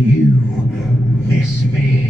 You miss me.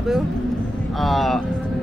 At, Boo? Uh,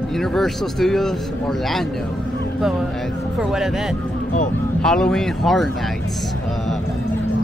Universal Studios Orlando. But for what event? Oh, Halloween Horror Nights. Uh,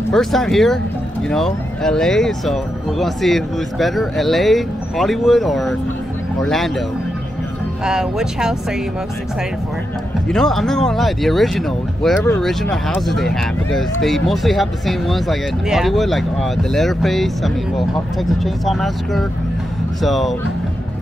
first time here, you know, LA. So we're gonna see who's better, LA, Hollywood, or Orlando. Uh, which house are you most excited for? You know, I'm not gonna lie, the original, whatever original houses they have, because they mostly have the same ones like in Yeah. Hollywood, like uh, the Leatherface. I mean, well, Texas Chainsaw Massacre. So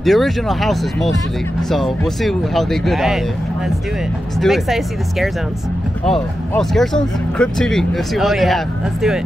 the original houses mostly. So we'll see how they good All right, are they. let's do it. Let's I'm do it. excited to see the scare zones. Oh, oh, Scare Zones? Crypt TV. Let's see oh, what oh they yeah, have. let's do it.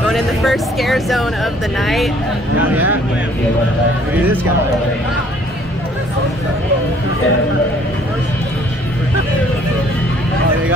Going in the first scare zone of the night. Yeah, yeah. Look at this guy.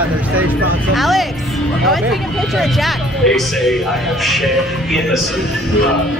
Got their stage props up. Alex, I want to take a picture of Jack. They say I have shed innocent blood,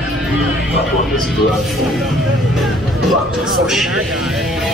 but what is blood for? Blood for shed.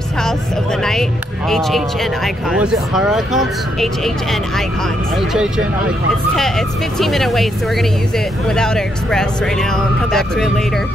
First house of the night. HHN icons. Was it? Horror Icons? HHN icons. HHN Icons. It's it's 15 minute wait, so we're gonna use it without our express right now and come back to it later.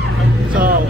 So,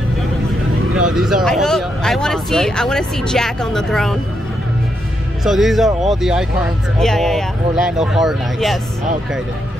you know, these are I all hope the I want to see right? I want to see Jack on the throne. So these are all the icons of Yeah, yeah, yeah. Orlando Horror Nights. Yes. Okay. Then.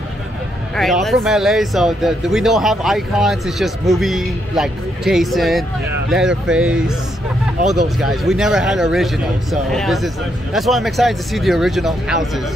All right, you know, I'm from let's- LA, so the, the- we don't have icons. It's just movie like Jason, Leatherface, all those guys. We never had original, so know. this is that's why I'm excited to see the original houses.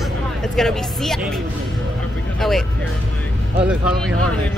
it's gonna be sick. Oh wait, Oh look, Halloween Horror Nights.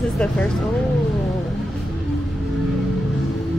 this is the first. Oh,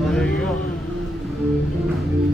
Oh, there you go.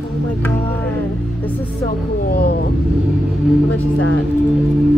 oh my god, this is so cool. How much is that?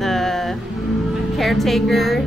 The Caretaker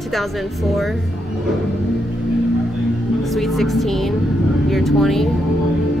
2004. Sweet 16. Year 20.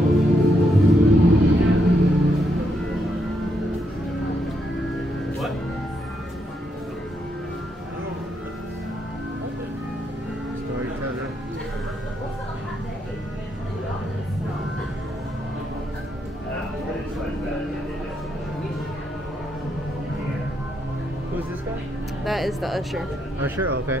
That is the usher. Sure, okay.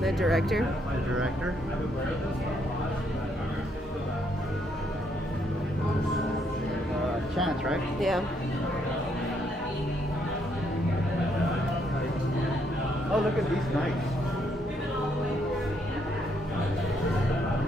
The director. The director. Uh, Chance, right? Yeah. Oh, look at these knives.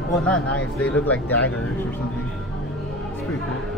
Well, not knives. They look like daggers or something. It's pretty cool.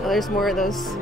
Oh, there's more of those.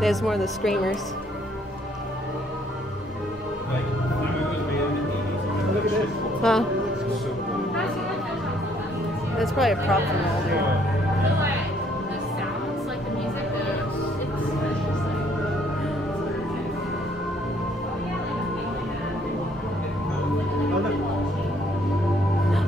There's more of the screamers. Huh? That's probably a prop from older.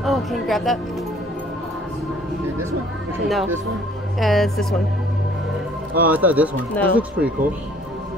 Oh, can you grab that? No. This one? Uh, it's this one. Oh, I thought this one. No. This looks pretty cool.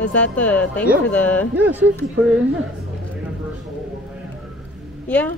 Is that the thing Yeah. for the? Yeah, see if you put it in here. Yeah.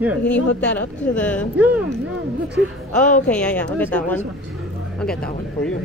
Yeah. Can you hook that up to the? Yeah, yeah, look, see. Oh, okay. Yeah, yeah. I'll Let's get that go with one. I'll get that one. For you.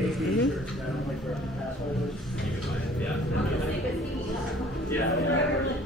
It's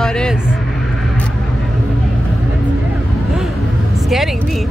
Oh, it is. it's getting me.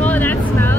Oh, that smell?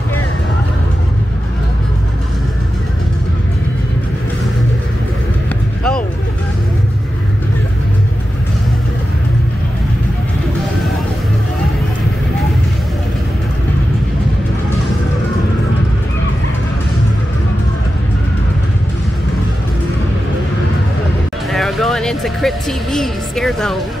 Into Crypt TV Scare Zone.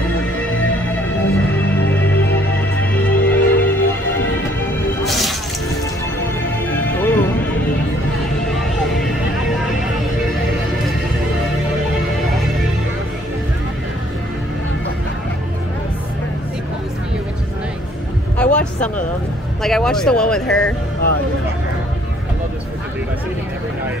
Watched some of them. Like I watched the one with her. Ah, yeah. I love this freaking dude. I see him every night.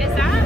Is that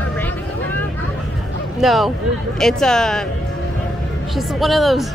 a raven No, it's a. She's one of those.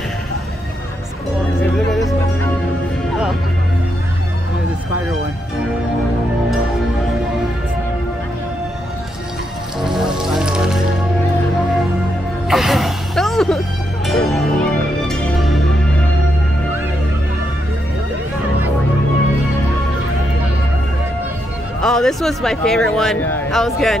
Was my favorite yeah, one. yeah, yeah. That was good.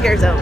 Scare Zone.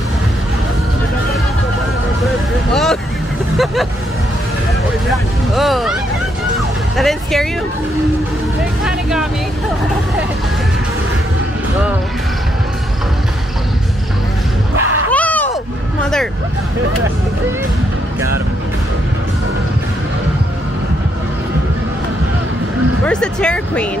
Where's the Terror Queen?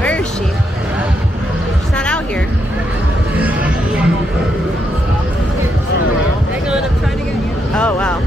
Where is she? She's not out here. Oh, wow.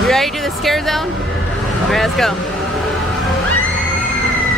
You ready to do the scare zone? All right, let's go.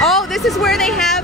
Oh, this is where they have.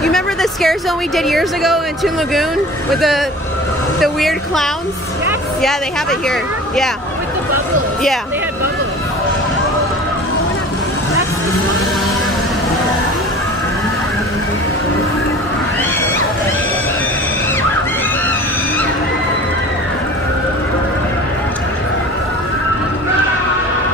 You remember the scare zone we did years ago in Toon Lagoon with the the weird clowns? Yes. Yeah, they have it uh-huh. here. Yeah, With the bubbles. Yeah. They had bubbles.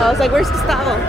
I was like, "Where's Gustavo?"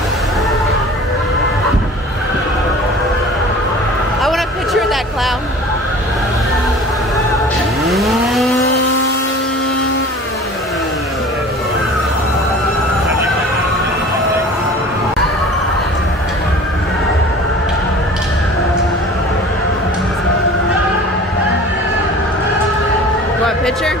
Picture?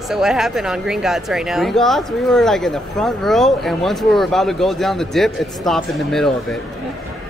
So what happened on Gringotts right now? Green Gods, we were like in the front row, and once we were about to go down the dip, it stopped in the middle of it.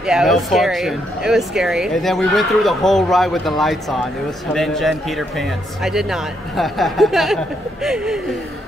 yeah, it was scary. It was scary. And then we went through the whole ride with the lights on. It was And then. Jen Peter Pants. I did not.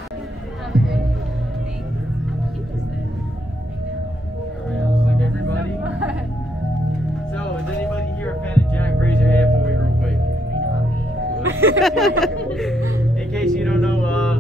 In case you don't know uh,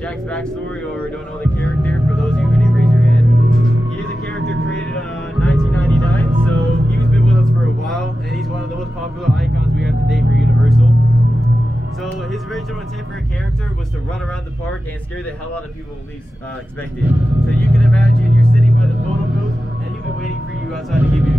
Jack's backstory or don't know the character, for those of you who didn't raise your hand, he is a character created uh, 1999. So he's been with us for a while, and he's one of the most popular icons we have today for Universal. So his original intent for a character was to run around the park and scare the hell out of people when least uh, expected. So you can imagine you're sitting by the photo booth and he'll been waiting for you outside to give you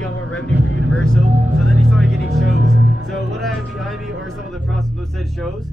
got more revenue for Universal. So then he started getting shows. So what I have behind me are some of the props from those said shows.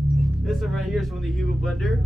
This one right here is from the Human Blender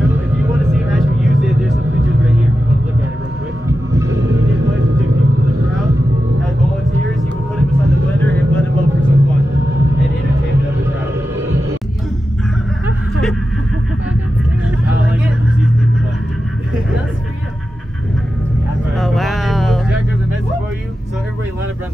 show. If you want to see him actually use it, there's some pictures right here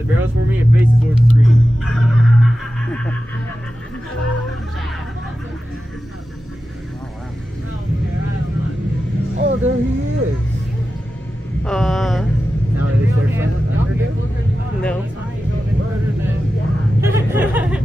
the barrels for me and face towards the screen. Oh, there he is. Uh, Now, is there someone under there? no.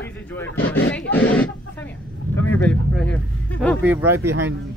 Please enjoy everybody. Come here, babe. Right here. We'll be right behind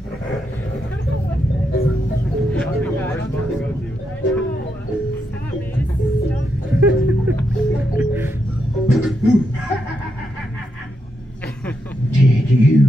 You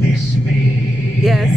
miss me? Yes.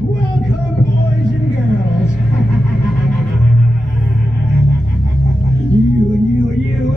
Welcome, boys and girls. you and you and you.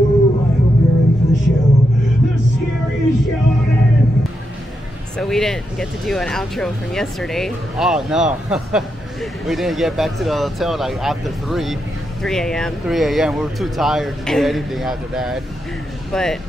Ooh, I hope you're ready for the show. The scariest show on earth. So we didn't get to do an outro from yesterday. Oh, no. we didn't get back to the hotel like after 3. 3 a.m. 3 a.m. We were too tired to do anything after that. But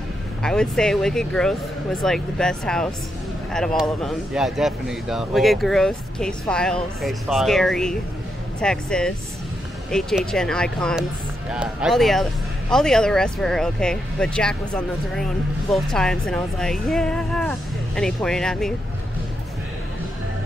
I would say Wicked Growth was like the best house out of all of them. Yeah, definitely the Wicked Growth, Case Files, Case Files. Scary, Texas, HHN Icons. Yeah, all the other all the other rest were okay, but Jack was on the throne both times, and I was like, yeah, and he pointed at me.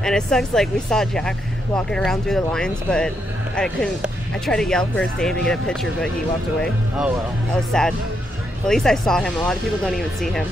And it sucks. Like we saw Jack walking around through the lines, but I couldn't. I tried to yell for his name to get a picture, but he walked away. Oh well, That was sad. At least I saw him. A lot of people don't even see him.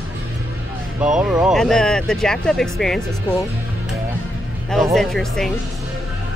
But overall, and like, the the Jack'd Up experience was cool. yeah. That The was whole- interesting.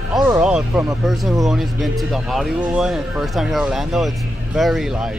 overall, from a person who only has been to the Hollywood one and first time here in Orlando, it's very like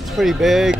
it's pretty big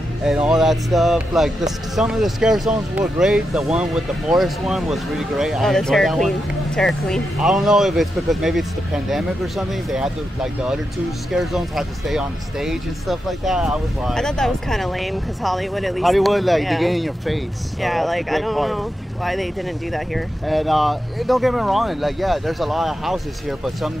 and all that stuff. Like the, some of the scare zones were great. The one with the forest one was really great. I Oh, the enjoyed Terror Queen. one. Terror Queen. I don't know if it's because maybe it's the pandemic or something. They had to like the other two scare zones had to stay on the stage and stuff like that. I was like, I thought that was kind of lame because Hollywood at least. Hollywood like yeah. they get in your face. So Yeah, like I don't part. know why they didn't do that here. And uh, don't get me wrong, like yeah, there's a lot of houses here, but some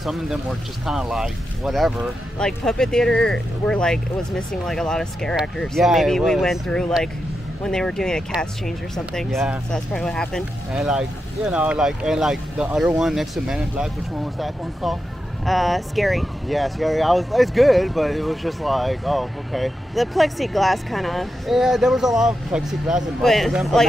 some of them were just kind of like whatever. Like Puppet Theater, were like it was missing like a lot of scare actors. Yeah, maybe we went through like when they were doing a cast change or something. Yeah. So that's probably what happened. And like you know, like and like the other one next to Men in Black, which one was that one called? Uh, scary. Yeah, scary. I was it's good, but it was just like oh okay. The plexiglass kind of, Yeah, there was a lot of plexiglass in but of them. but like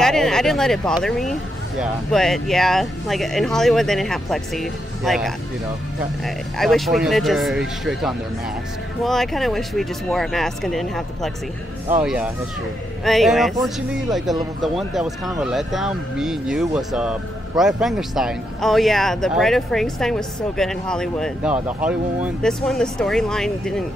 I didn't, I didn't let it bother me. Yeah. But yeah, like in Hollywood they didn't have plexi. Like yeah, you know, I, I wish we could have just. very strict on their mask. Well, I kind of wish we just wore a mask and didn't have the plexi. Oh yeah, that's true. And unfortunately, like the the one that was kind of a letdown, me and you was uh, Bride of Frankenstein. oh yeah, the Uh, Bride of Frankenstein was so good in Hollywood. No, the Hollywood one. This one, the storyline didn't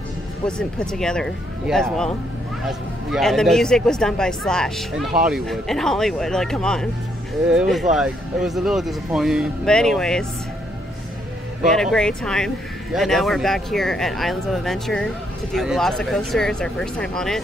wasn't put together Yeah. as well, As, yeah, and the music was done by Slash in Hollywood. in Hollywood. Like, come on. It was like it was a little disappointing. But know. We had a great time, Yeah, and now we're back here at Islands of Adventure to do Velocicoaster. It's our first time on it,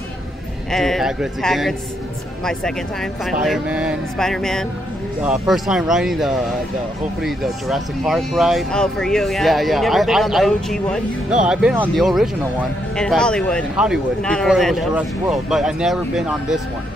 and Hagrid's again. Hagrid's my second time finally. Spider-Man. Spider-Man. Uh, first time riding the, the hopefully the Jurassic Park ride. Oh, for you, yeah. Yeah, yeah. You never I- been I- on the I- OG one? No, I've been on the original one. In Hollywood. In Hollywood, Not before it was Orlando. Jurassic World, but I never been on this one.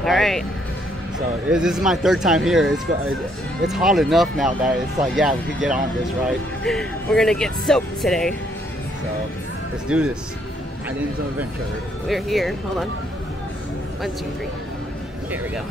All right. So this is my third time here. It's it's hot enough now that it's like yeah we could get on this right? We're gonna get soaked today. So let's do this. Islands of Adventure. We're here. Hold on. One, two, three. There we go.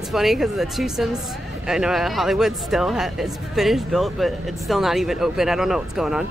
It's funny because the two Sims, I know uh, Hollywood still ha- is finished built, but it's still not even open. I don't know what's going on.